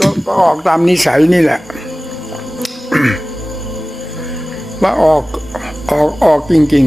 ก็ก็ออกตามนิสัยนี่แหละว่าออกออกออกจริง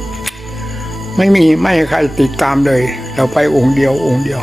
ๆ ไม่มีไม่ใครติดตามเลย เราไปองค์เดียวองค์เดียว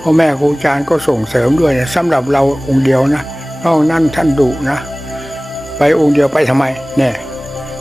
พ่อแม่ครูอาจารย์ก็ส่งเสริมด้วยนะสำหรับเราองค์เดียวนะนอกนั้นท่านดุนะไปองค์เดียวไปทำไมเนี่ย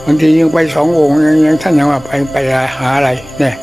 บางทียังไปสององค์ยังยังท่านยังว่าไปไปหาอะไรเนี่ย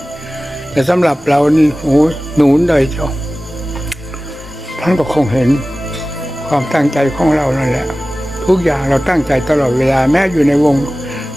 แต่สำหรับเรานี่โอ้หนุนเลยเจ้า ท่านก็คงเห็นความตั้งใจของเรานั่นแหละ ทุกอย่างเราตั้งใจตลอดเวลาแม้อยู่ในวง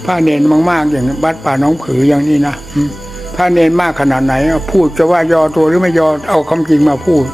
พระเนนมาก ๆ อย่างบัดป่าน้องผืออย่างนี้นะอืมพระเนนมากขนาดไหน พูดจะว่ายอตัวหรือไม่ยอเอาคำจริงมาพูด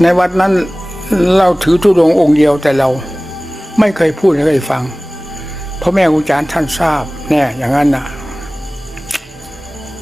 ในวัดนั้นเราถือธุดงองค์เดียวแต่เราไม่เคยพูดให้ใครฟังเพราะแม่ครูอาจารย์ท่านทราบแน่อย่างนั้นนะ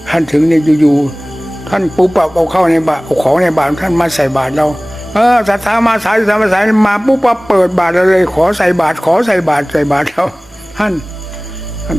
ท่านถึงเนี่ยอยู่ๆ ท่านปุ๊บปับเอาเข้าในบาตรเอาของในบาตรท่านมาใส่บาตรเรา เออศรัทธามาสายศรัทธามาสายมาปุ๊บปับเปิดบาตรเราเลย ขอใส่บาตรขอใส่บาตรใส่บาตรเราท่าน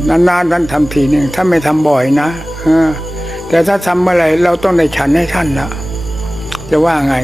นานๆท่านทำทีหนึ่งท่านไม่ทำบ่อยนะเออ แต่ถ้าทำเมื่อไรเราต้องได้ฉันให้ท่านละจะว่าไง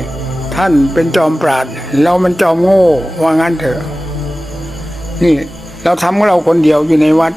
ท่านเป็นจอมปราดเรามันจอมโง่ว่างั้นเถอะ นี่ เราทำของเราคนเดียวอยู่ในวัด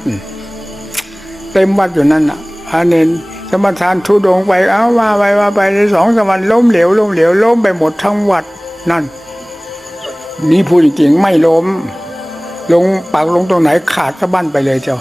เต็มวัดอยู่นั่นน่ะพระเนน สมทานทุดงไปเอาว่าไปว่าไปในสองสามวันล้มเหลวล้มเหลวล้มไปหมดทั้งวัดนั่น นี่พูดจริงไม่ล้ม ลงปากลงตรงไหนขาดสะบั้นไปเลยเจ้า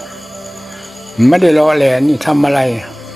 ไม่ได้รอแหลนี่ทำอะไร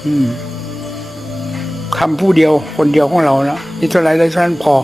อืมคำผู้เดียวคนเดียวของเรานะนี่เท่าไรได้ฉันพอ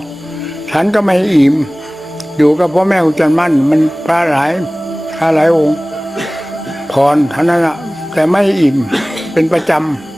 ฉันก็ไม่อิ่มอยู่กับพ่อแม่อุจจาร์มั่น มันพระหลายพระหลายองค์พรเท่านั้นละแต่ไม่อิ่มเป็นประจำ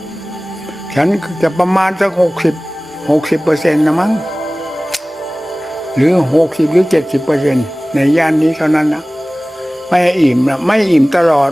ฉันจะประมาณสักหกสิบหกสิบเปอร์เซ็นต์นะมั้งหรือหกสิบหรือเจ็ดสิบเปอร์เซ็นต์ในย่านนี้เท่านั้นนะไม่อิ่มนะไม่อิ่มตลอด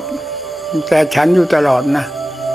แต่ฉันอยู่ตลอดนะ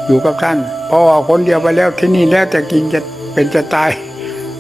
อยู่กับท่านพอคนเดียวไปแล้วที่นี่แล้วจะกินจะเป็นจะตาย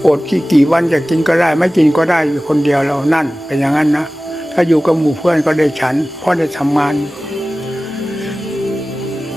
อดกี่กี่วันจะกินก็ได้ ไม่กินก็ได้อยู่คนเดียวเรานั่น เป็นอย่างนั้นนะถ้าอยู่กับหมู่เพื่อนก็ได้ฉันเพราะได้ทำงาน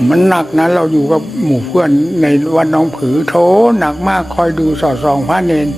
มันหนักนะเราอยู่กับหมู่เพื่อนในวัดน้องผือโถหนักมากคอยดูสอดส่องพระเนน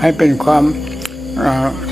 ให้เป็นความ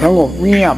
สงบเงียบ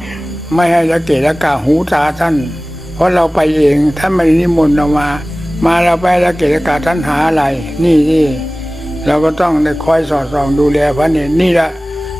ไม่ให้ละเกะละกาหูตาท่าน เพราะเราไปเองท่านไม่ได้นิมนต์เรามา มาเราไปละเกะละกาท่านหาอะไร นี่นี่เราก็ต้องได้คอยสอดส่องดูแลพระเนนนี่แหละ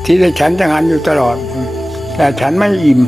ที่ได้ฉันจังหันอยู่ตลอด แต่ฉันไม่อิ่ม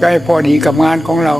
ก็ให้พอดีกับงานของเรา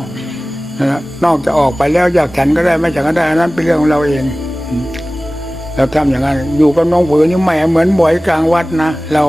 นะนอกจะออกไปแล้วอยากฉันก็ได้ไม่ฉันก็ได้อันนั้นเป็นเรื่องของเราเองเราทำอย่างนั้นอยู่กับน้องผือนี่ไม่เหมือนบ่อยกลางวัดนะเรา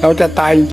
เราจะตาย